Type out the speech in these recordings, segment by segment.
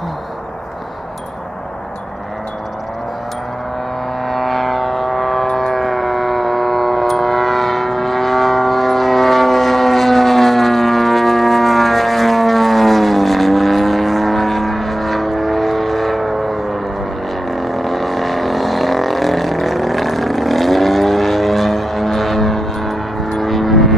Oh.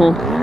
嗯。